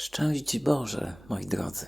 Szczęść Boże, moi drodzy.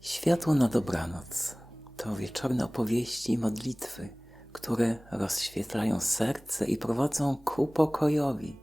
Światło na dobranoc to wieczorne opowieści i modlitwy, które rozświetlają serce i prowadzą ku pokojowi.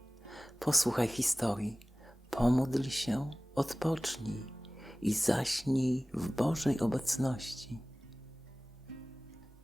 Posłuchaj historii, pomódl się, odpocznij i zaśnij w Bożej obecności.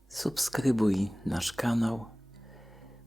Subskrybuj nasz kanał.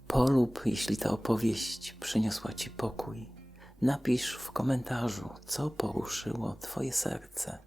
Polub, jeśli ta opowieść przyniosła Ci pokój. Napisz w komentarzu, co poruszyło Twoje serce.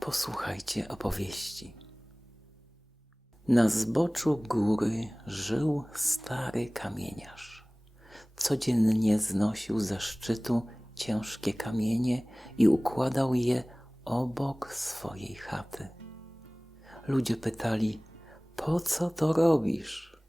Posłuchajcie opowieści. Na zboczu góry żył stary kamieniarz. Codziennie znosił ze szczytu ciężkie kamienie i układał je obok swojej chaty. Ludzie pytali: Po co to robisz?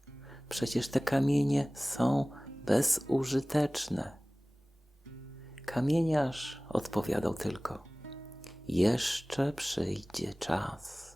Przecież te kamienie są bezużyteczne. Kamieniarz odpowiadał tylko: Jeszcze przyjdzie czas.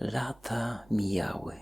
Lata mijały,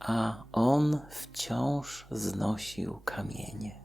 a on wciąż znosił kamienie.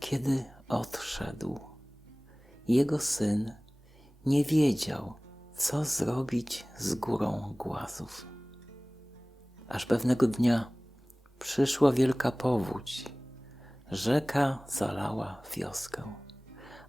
Kiedy odszedł, jego syn nie wiedział, co zrobić z górą głazów. Aż pewnego dnia przyszła wielka powódź Rzeka zalała wioskę,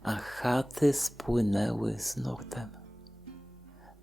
a chaty spłynęły z nurtem.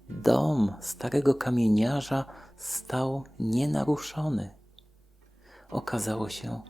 Dom starego kamieniarza stał nienaruszony. Okazało się,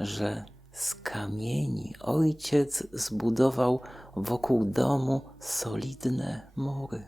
że z kamieni ojciec zbudował wokół domu solidne mury.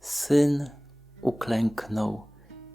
Syn uklęknął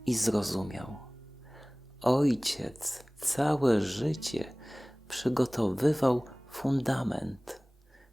i zrozumiał. Ojciec całe życie przygotowywał fundament,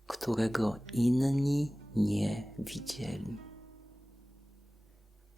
którego inni nie widzieli.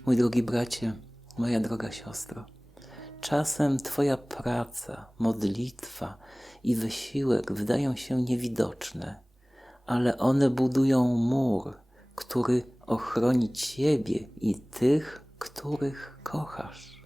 Mój drogi bracie, moja droga siostro, czasem Twoja praca, modlitwa i wysiłek wydają się niewidoczne, ale one budują mur, który ochroni Ciebie i tych, których kochasz.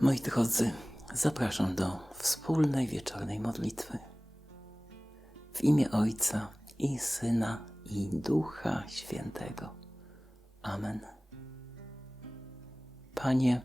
Moi drodzy, zapraszam do wspólnej wieczornej modlitwy. W imię Ojca i Syna i Ducha Świętego. Amen. Panie,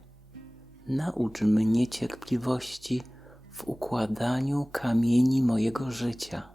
naucz mnie cierpliwości w układaniu kamieni mojego życia.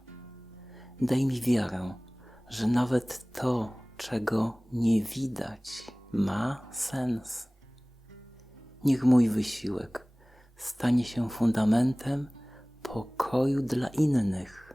Daj mi wiarę, że nawet to, czego nie widać, ma sens Niech mój wysiłek stanie się fundamentem pokoju dla innych.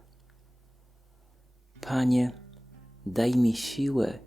Panie, daj mi siłę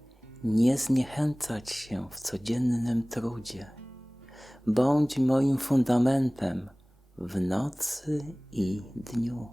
nie zniechęcać się w codziennym trudzie. Bądź moim fundamentem w nocy i dniu.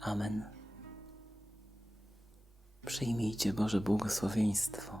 Amen. Przyjmijcie Boże błogosławieństwo.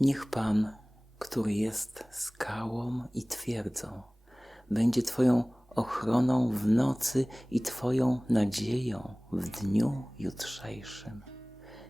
Niech Pan który jest skałą i twierdzą, będzie Twoją ochroną w nocy i Twoją nadzieją w dniu jutrzejszym.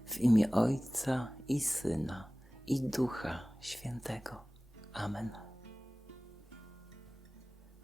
W imię Ojca i Syna i Ducha Świętego. Amen.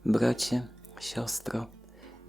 Bracie, siostro,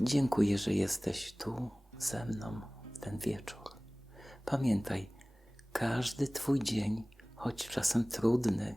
dziękuję, że jesteś tu ze mną w ten wieczór. Pamiętaj, każdy Twój dzień, choć czasem trudny,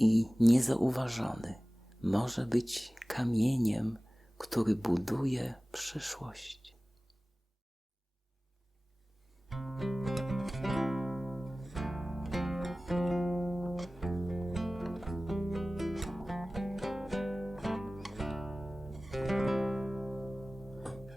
i niezauważony może być kamieniem, który buduje przyszłość.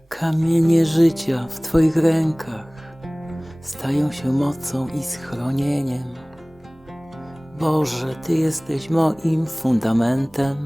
Kamienie życia w Twoich rękach stają się mocą i schronieniem Boże, Ty jesteś moim fundamentem,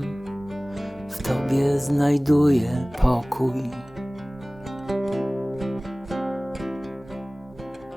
w Tobie znajduję pokój.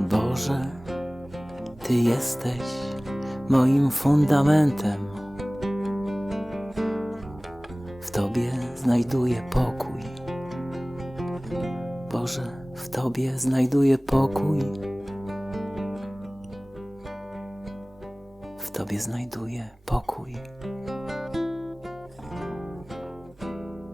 Boże, Ty jesteś moim fundamentem, w Tobie znajduję pokój. Boże, w Tobie znajduję pokój. w Tobie znajduję pokój.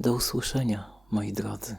Do usłyszenia, moi drodzy.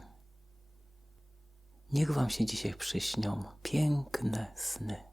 Niech Wam się dzisiaj przyśnią piękne sny.